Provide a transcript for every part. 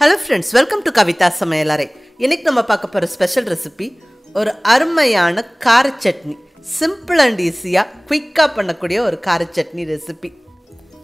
Hello friends welcome to Kavitha சமையலறை இன்னைக்கு நம்ம பார்க்க போகிற ஸ்பெஷல் ரெசிபி ஒரு அருமையான கார சட்னி. சிம்பிள் அண்ட் ஈஸியாக குயிக்காக பண்ணக்கூடிய ஒரு கார சட்னி ரெசிபி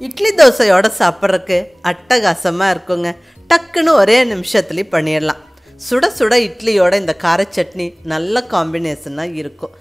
இட்லி தோசையோடு சாப்பிட்றதுக்கு அட்டகாசமாக இருக்குங்க. டக்குன்னு ஒரே நிமிஷத்துலேயும் பண்ணிடலாம். சுட சுட இட்லியோட இந்த கார சட்னி நல்ல காம்பினேஷனாக இருக்கும்.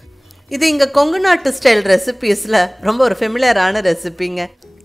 இது இங்கே கொங்கு நாட்டு ஸ்டைல் ரெசிபீஸில் ரொம்ப ஒரு ஃபெமிலியரான ரெசிபிங்க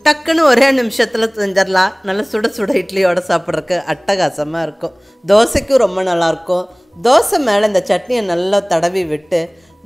டக்குன்னு ஒரே நிமிஷத்தில் செஞ்சிடலாம். நல்லா சுட சுட இட்லியோட சாப்பிட்றதுக்கு அட்டகாசமாக இருக்கும். தோசைக்கும் ரொம்ப நல்லாயிருக்கும் தோசை மேலே இந்த சட்னியை நல்லா தடவி விட்டு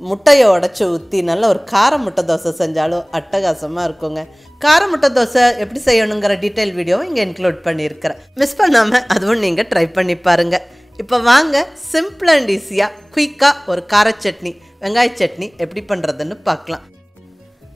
முட்டையை உடச்சி ஊற்றி நல்ல ஒரு கார முட்டை தோசை செஞ்சாலும் அட்டகாசமாக இருக்குங்க. கார முட்டை தோசை எப்படி செய்யணுங்கிற டீட்டெயில் வீடியோவும் இங்கே இன்க்ளூட் பண்ணியிருக்கிறேன். மிஸ் பண்ணாமல் அதுவும் நீங்கள் ட்ரை பண்ணி பாருங்கள் இப்போ வாங்க சிம்பிள் அண்ட் ஈஸியாக குயிக்காக ஒரு கார சட்னி வெங்காய சட்னி எப்படி பண்ணுறதுன்னு பார்க்கலாம்.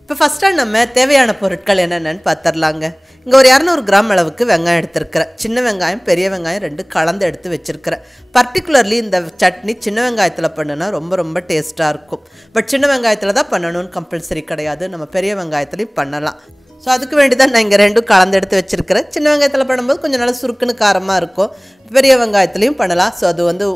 இப்போ ஃபஸ்ட்டாக நம்ம தேவையான பொருட்கள் என்னென்னு பார்த்துடலாங்க இங்கே ஒரு இரநூறு கிராம் அளவுக்கு வெங்காயம் எடுத்துருக்கிறேன். சின்ன வெங்காயம் பெரிய வெங்காயம் ரெண்டு கலந்து எடுத்து வச்சுருக்கிறேன். பர்டிகுலர்லி இந்த சட்னி சின்ன வெங்காயத்தில் பண்ணுனா ரொம்ப ரொம்ப டேஸ்ட்டாக இருக்கும். பட் சின்ன வெங்காயத்தில் தான் பண்ணணும்னு கம்பல்சரி கிடையாது. நம்ம பெரிய வெங்காயத்துலேயும் பண்ணலாம். ஸோ அதுக்கு வேண்டி தான் நான் இங்கே ரெண்டும் கலந்து எடுத்து வச்சுருக்கிறேன். சின்ன வெங்காயத்தில் பண்ணும்போது கொஞ்சம் நல்லா சுருக்குன்னு காரமாக இருக்கும். பெரிய வெங்காயத்துலேயும் பண்ணலாம். ஸோ அது வந்து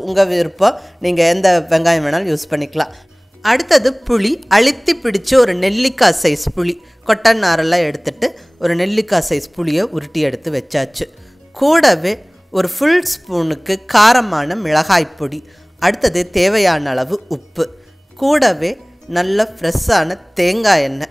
உங்கள் விருப்பம். நீங்கள் எந்த வெங்காயம் வேணாலும் யூஸ் பண்ணிக்கலாம். அடுத்தது புளி. அழுத்தி பிடிச்சு ஒரு நெல்லிக்காய் சைஸ் புளி. கொட்டன் நாரெல்லாம் எடுத்துட்டு ஒரு நெல்லிக்காய் சைஸ் புளியை உருட்டி எடுத்து வச்சாச்சு. கூடவே ஒரு ஃபுல் ஸ்பூனுக்கு காரமான மிளகாய் பொடி. அடுத்தது தேவையான அளவு உப்பு. கூடவே நல்ல ஃப்ரெஷ்ஷான தேங்காய் எண்ணெய்.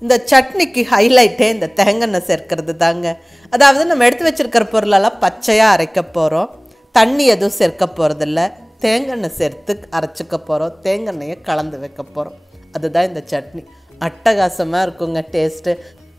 இந்த சட்னிக்கு ஹைலைட்டே இந்த தேங்காய் சேர்க்கறது தாங்க. அதாவது நம்ம எடுத்து வச்சிருக்கிற பொருளெல்லாம் பச்சையாக அரைக்க போகிறோம் தண்ணி எதுவும் சேர்க்க போகிறதில்ல தேங்காய் சேர்த்து அரைச்சிக்க போகிறோம் தேங்காய்யை கலந்து வைக்க போகிறோம் அதுதான் இந்த சட்னி. அட்டகாசமாக இருக்குங்க டேஸ்ட்டு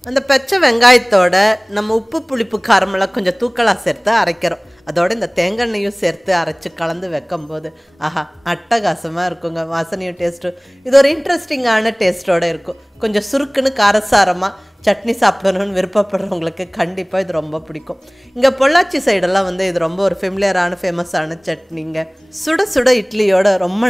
அந்த பச்சை வெங்காயத்தோட நம்ம உப்பு புளிப்பு காரமெல்லாம் கொஞ்சம் தூக்கலாக சேர்த்து அரைக்கிறோம். அதோட இந்த தேங்காய்னையும் சேர்த்து அரைச்சி கலந்து வைக்கும்போது ஆஹா அட்டகாசமாக இருக்குங்க. வாசனையும் டேஸ்ட்டும் இது ஒரு இன்ட்ரெஸ்டிங்கான டேஸ்ட்டோடு இருக்கும். கொஞ்சம் சுருக்குன்னு காரசாரமாக சட்னி சாப்பிடணும்னு விருப்பப்படுறவங்களுக்கு கண்டிப்பாக இது ரொம்ப பிடிக்கும். இங்கே பொள்ளாச்சி சைடெல்லாம் வந்து இது ரொம்ப ஒரு ஃபெமிலியரான ஃபேமஸான சட்னிங்க. சுட சுட இட்லியோட ரொம்ப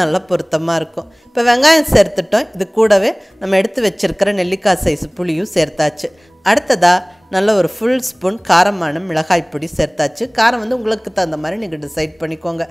நல்லா பொருத்தமாக இருக்கும். இப்போ வெங்காயம் சேர்த்துட்டோம். இது கூடவே நம்ம எடுத்து வச்சிருக்கிற நெல்லிக்காய் சைஸ் புளியும் சேர்த்தாச்சு. அடுத்ததாக நல்ல ஒரு ஃபுல் ஸ்பூன் காரமான மிளகாய் பொடி சேர்த்தாச்சு. காரம் வந்து உங்களுக்கு தகுந்த மாதிரி நீங்கள் டிசைட் பண்ணிக்கோங்க.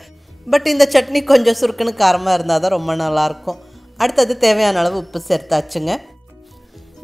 பட் இந்த சட்னி கொஞ்சம் சுருக்குன்னு காரமாக இருந்தால் தான் ரொம்ப நல்லாயிருக்கும் அடுத்தது தேவையான அளவு உப்பு சேர்த்தாச்சுங்க.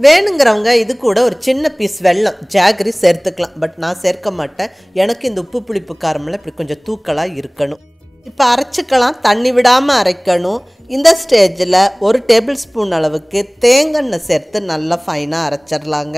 வேணுங்கிறவங்க இது கூட ஒரு சின்ன பீஸ் வெல்லம் ஜாகரி சேர்த்துக்கலாம். பட் நான் சேர்க்க மாட்டேன். எனக்கு இந்த உப்பு புளிப்பு காரமெல்லாம் இப்படி கொஞ்சம் தூக்கலாக இருக்கணும். இப்போ அரைச்சிக்கலாம் தண்ணி விடாமல் அரைக்கணும். இந்த ஸ்டேஜில் ஒரு டேபிள் ஸ்பூன் அளவுக்கு தேங்காய் சேர்த்து நல்லா ஃபைனாக அரைச்சிடலாங்க.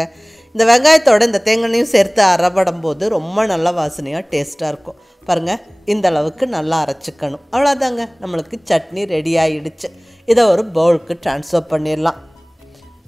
இந்த வெங்காயத்தோட இந்த தேங்காயும் சேர்த்து அரைபடும் போது ரொம்ப நல்ல வாசனையாக டேஸ்ட்டாக இருக்கும். பாருங்கள் இந்த அளவுக்கு நல்லா அரைச்சிக்கணும். அவ்வளோதாங்க நம்மளுக்கு சட்னி ரெடி ஆகிடுச்சு இதை ஒரு பவுலுக்கு ட்ரான்ஸ்ஃபர் பண்ணிடலாம்.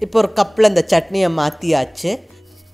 இப்போ ஒரு கப்பில் இந்த சட்னியை மாற்றியாச்சு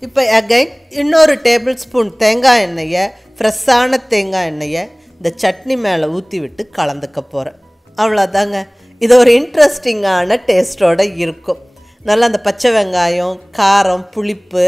இப்போ அகைன் இன்னொரு டேபிள் ஸ்பூன் தேங்காய் எண்ணெயை ஃப்ரெஷ்ஷான தேங்காய் எண்ணெயை இந்த சட்னி மேலே ஊற்றி விட்டு கலந்துக்க போகிறேன் அவ்வளோதாங்க இது ஒரு இன்ட்ரெஸ்டிங்கான டேஸ்ட்டோடு இருக்கும். நல்லா அந்த பச்சை வெங்காயம் காரம் புளிப்பு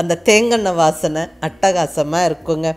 அந்த தேங்கெண்ணெய் வாசனை அட்டகாசமாக இருக்குங்க.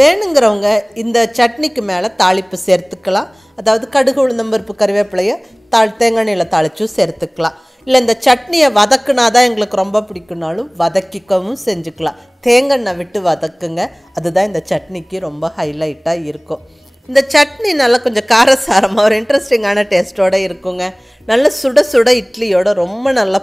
வேணுங்கிறவங்க இந்த சட்னிக்கு மேலே தாளிப்பு சேர்த்துக்கலாம். அதாவது கடுகு உளுந்தம்பருப்பு கருவேப்பிலையை தாள் தேங்காய் எண்ணெயில் தாளிச்சும் சேர்த்துக்கலாம். இல்லை இந்த சட்னியை வதக்குனா தான் எங்களுக்கு ரொம்ப பிடிக்குனாலும் வதக்கிக்கவும் செஞ்சுக்கலாம். தேங்காய் விட்டு வதக்குங்க. அதுதான் இந்த சட்னிக்கு ரொம்ப ஹைலைட்டாக இருக்கும். இந்த சட்னி நல்லா கொஞ்சம் காரசாரமாக ஒரு இன்ட்ரெஸ்டிங்கான டேஸ்ட்டோடு இருக்குங்க. நல்ல சுட சுட இட்லியோட ரொம்ப நல்லா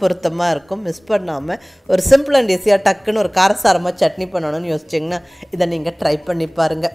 பொருத்தமாக இருக்கும். மிஸ் பண்ணாமல் ஒரு சிம்பிள் அண்ட் ஈஸியாக டக்குன்னு ஒரு காரசாரமாக சட்னி பண்ணணும்னு யோசிச்சிங்கன்னா இதை நீங்கள் ட்ரை பண்ணி பாருங்கள்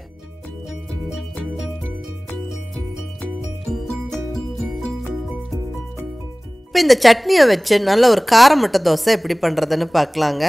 இந்த சட்னியை வச்சு நல்ல ஒரு கார முட்டை தோசை எப்படி பண்ணுறதுன்னு பார்க்கலாங்க.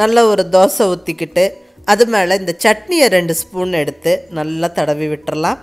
நல்ல ஒரு தோசை ஊற்றிக்கிட்டு அது மேலே இந்த சட்னியை ரெண்டு ஸ்பூன் எடுத்து நல்லா தடவி விட்டுறலாம்.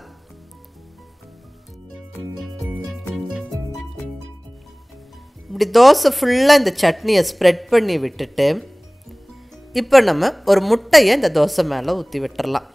இப்படி தோசை ஃபுல்லாக இந்த சட்னியை ஸ்ப்ரெட் பண்ணி விட்டுட்டு இப்போ நம்ம ஒரு முட்டையை இந்த தோசை மேலே ஊற்றி விட்டுறலாம்.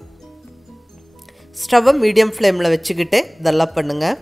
ஸ்டவ்வை மீடியம் ஃப்ளேமில் வச்சுக்கிட்டே இதெல்லாம் பண்ணுங்கள்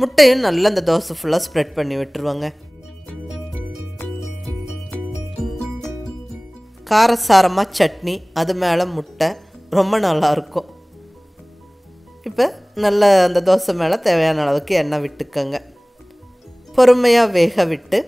முட்டையும் நல்லா அந்த தோசை ஃபுல்லாக ஸ்ப்ரெட் பண்ணி விட்டுருவாங்க. காரசாரமாக சட்னி அது மேலே முட்டை ரொம்ப நல்லாயிருக்கும் இப்போ நல்ல அந்த தோசை மேலே தேவையான அளவுக்கு எண்ணெய் விட்டுக்கோங்க. பொறுமையாக வேக விட்டு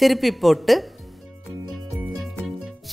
திருப்பி போட்டு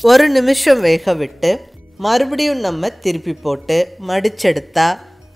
ஒரு நிமிஷம் வேக விட்டு மறுபடியும் நம்ம திருப்பி போட்டு மடிச்செடுத்தா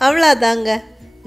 அவ்வளோதாங்க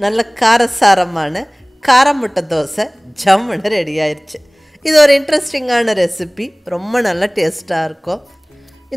நல்ல காரசாரமான காரமுட்டை தோசை ஜம்முன்னு ரெடி ஆயிடுச்சு இது ஒரு இன்ட்ரெஸ்டிங்கான ரெசிபி ரொம்ப நல்ல டேஸ்ட்டாக இருக்கும்.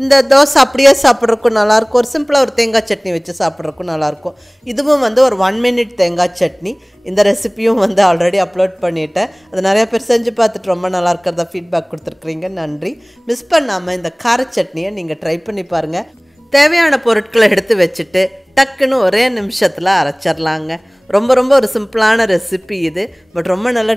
இந்த தோசை அப்படியே சாப்பிட்றதுக்கும் நல்லாயிருக்கும். ஒரு சிம்பிளாக ஒரு தேங்காய் சட்னி வச்சு சாப்பிட்றதுக்கும் நல்லாயிருக்கும். இதுவும் வந்து ஒரு ஒன் மினிட் தேங்காய் சட்னி. இந்த ரெசிபியும் வந்து ஆல்ரெடி அப்லோட் பண்ணிட்டேன். அது நிறைய பேர் செஞ்சு பார்த்துட்டு ரொம்ப நல்லா இருக்கிறதா ஃபீட்பேக் கொடுத்துருக்குறீங்க. நன்றி. மிஸ் பண்ணாமல் இந்த கார சட்னியை நீங்கள் ட்ரை பண்ணி பாருங்கள் தேவையான பொருட்களை எடுத்து வச்சுட்டு டக்குன்னு ஒரே நிமிஷத்தில் அரைச்சிடலாங்க ரொம்ப ரொம்ப ஒரு சிம்பிளான ரெசிபி இது. பட் ரொம்ப நல்லா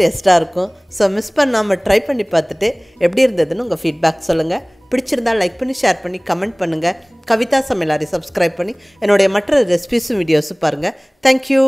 டேஸ்ட்டாக இருக்கும். ஸோ மிஸ் பண்ணாமல் ட்ரை பண்ணி பார்த்துட்டு எப்படி இருந்ததுன்னு உங்கள் ஃபீட்பேக் சொல்லுங்கள் பிடிச்சிருந்தா லைக் பண்ணி ஷேர் பண்ணி கமெண்ட் பண்ணுங்கள் கவிதா சமையலாரி சப்ஸ்கிரைப் பண்ணி என்னுடைய மற்ற ரெசிபிஸும் வீடியோஸும் பாருங்கள் தேங்க்யூ